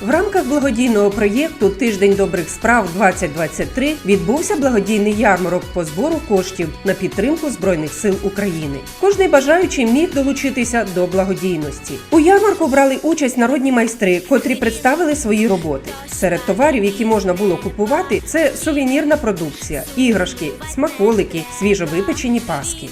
В рамках благодійного проєкту Тиждень добрих справ 2023 відбувся благодійний ярмарок по збору коштів на підтримку Збройних сил України. Кожний бажаючий міг долучитися до благодійності. У ярмарку брали участь народні майстри, котрі представили свої роботи. Серед товарів, які можна було купувати, це сувенірна продукція, іграшки, смаколики, свіжовипечені паски.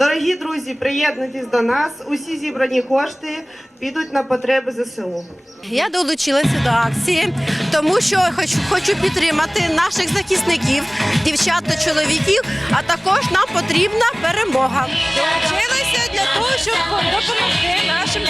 Дорогі друзі, приєднуйтесь до нас. Усі зібрані кошти підуть на потреби ЗСУ. Я долучилася до акції, тому що хочу, хочу підтримати наших захисників, дівчат та чоловіків, а також нам потрібна перемога. Долучилася для того, щоб допомогти нашим.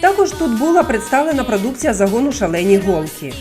Також тут була представлена продукція загону шалені голки.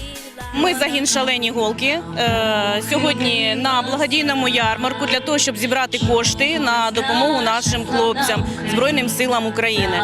Ми загін шалені голки е, сьогодні на благодійному ярмарку для того, щоб зібрати кошти на допомогу нашим хлопцям Збройним силам України.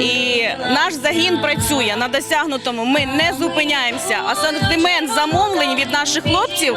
І наш загін працює на досягнутому. Ми не зупиняємося. Асортимент замовлень від наших хлопців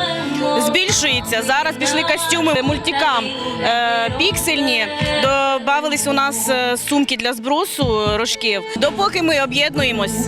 збільшується. Зараз пішли костюми мультикам е, піксельні. Добавились у нас е, сумки для збросу рожків. Допоки ми об'єднуємось,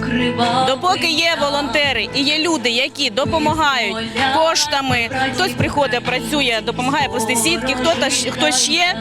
допоки є волонтери і є люди, які допомагають коштами. Хтось приходить, працює, допомагає плести сітки, хтось хтось є.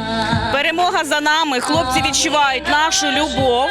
Перемога за нами. Хлопці відчувають нашу любов,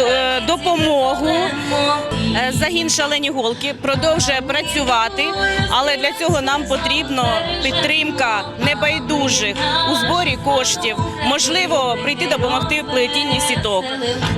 е, допомогу. Е, Загін шалені голки продовжує працювати, але для цього нам потрібна підтримка небайдужих у зборі коштів. Можливо, прийти допомогти в плетінні сіток.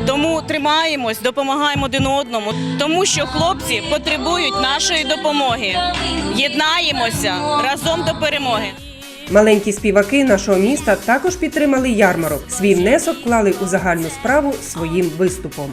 Тому тримаємось, допомагаємо один одному, тому що хлопці потребують нашої допомоги. Єднаємося разом до перемоги. Маленькі співаки нашого міста також підтримали ярмарок. Свій внесок клали у загальну справу своїм виступом.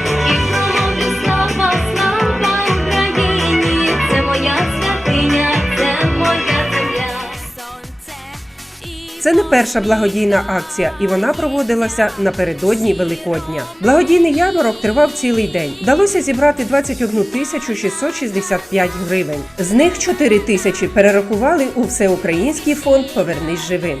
Це не перша благодійна акція, і вона проводилася напередодні Великодня. Благодійний ярмарок тривав цілий день. Вдалося зібрати 21 тисячу 665 гривень. З них 4 тисячі перерахували у всеукраїнський фонд Повернись живим.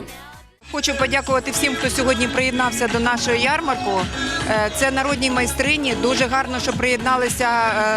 Хочу подякувати всім, хто сьогодні приєднався до нашого ярмарку. Е, Це народні майстрині. Дуже гарно, що приєдналися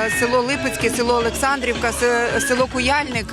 е, село Липецьке, село Олександрівка, село Куяльник.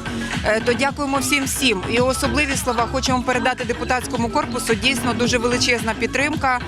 Е, То дякуємо всім всім. І особливі слова хочемо передати депутатському корпусу. Дійсно дуже величезна підтримка.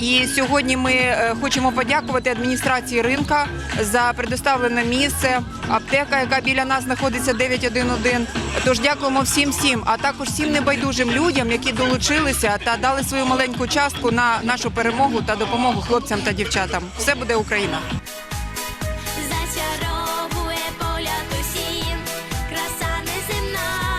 І сьогодні ми хочемо подякувати адміністрації ринка за предоставлене місце, аптека, яка біля нас знаходиться 911. Тож дякуємо всім всім, а також всім небайдужим людям, які долучилися та дали свою маленьку частку на нашу перемогу та допомогу хлопцям та дівчатам. Все буде Україна.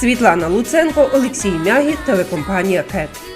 Світлана Луценко, Олексій Мягі, телекомпанія КЕТ.